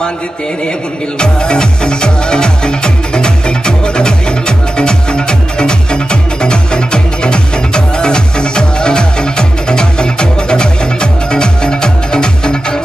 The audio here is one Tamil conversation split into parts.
மாங்கு தேனே முன்னில் வா.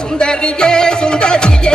சுந்தரியே சுந்தரியே.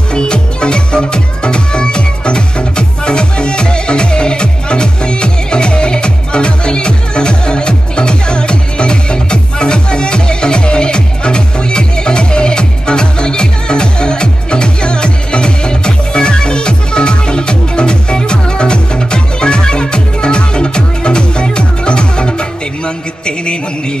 ಮಂಗುತ್ತೇನೆ ಮುನ್ನಿಯ